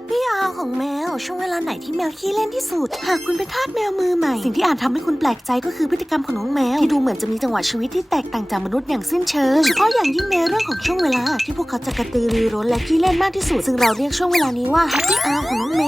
ฮัปปี้อาร์ของแมว ช่วงเวลาไหนที่แมวขี้เล่นที่สุด หากคุณเป็นทาสแมวมือใหม่ สิ่งที่อาจทำให้คุณแปลกใจก็คือพฤติกรรมของน้องแมว ที่ดูเหมือนจะมีจังหวะชีวิตที่แตกต่างจากมนุษย์อย่างสิ้นเชิงเฉพาะอย่างยิ่งในเรื่องของช่วงเวลา ที่พวกเขาจะกระตือรือร้นและขี้เล่นมากที่สุด ซึ่งเราเรียกช่วงเวลานี้ว่าฮัปปี้อาร์ของน้องแมว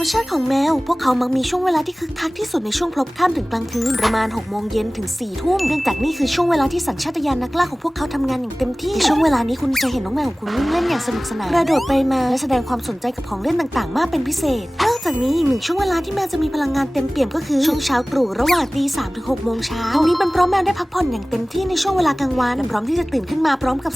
รรมชาติของแมว พวกเขามักมีช่วงเวลาที่คึกคักที่สุดในช่วงพลบค่ำถึงกลางคืนประมาณ6โมงเย็นถึง4ทุ่มเนื่องจากนี่คือช่วงเวลาที่สัญชาตญาณนักล่าของพวกเขาทำงานอย่างเต็มที่ในช่วงเวลานี้คุณจะเห็นน้องแมวของคุณวิ่งเล่นอย่างสนุกสนานกระโดดไปมาและแสดงความสนใจกับของเล่นต่างๆ มากเป็นพิเศษนอกจากนี้อีกหนึ่งช่วงเวลาที่แมวจะมีพลังงานเต็มเปี่ยมก็คือช่วงเช้าตรู่ระหว่างตีสามถึงหกโมงเช้าทั้งนี้เป็นเพราะแมวได้พักผ่อนอย่างเต็มที่ในช่วงเวลากลางวันและพร้อมที่จะตื่นขึ้นมาพร้อมกับ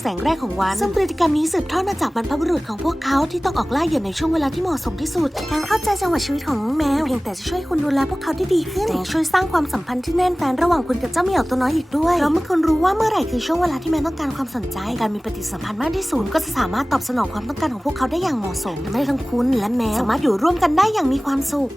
แสงแรกของวันซึ่งพฤติกรรมนี้สืบทอดมาจากบรรพบุรุษของพวกเขาที่ต้องออกล่าเหยื่อในช่วงเวลาที่เหมาะสมที่สุดการเข้าใจจังหวะชีวิตของน้องแมวเพียงแต่จะช่วยคุณดูแลพวกเขาได้ดีขึ้นแต่ช่วยสร้างความสัมพันธ์ที่แน่นแฟนระหว่างคุณกับเจ้าเหมียวตัวน้อยอีกด้วยเพราะเมื่อคุณรู้ว่าเมื่อไหร่คือช่วงเวลาที่แมวต้องการความสนใจ การมีปฏิสัมพันธ์มากที่สุดก็จะสามารถตอบสนองความต้องการของพวกเขาได้อย่างเหมาะสมทำให้ทั้งคุณและแมวสามารถอยู่ร่วมกันได้อย่างมีความสุข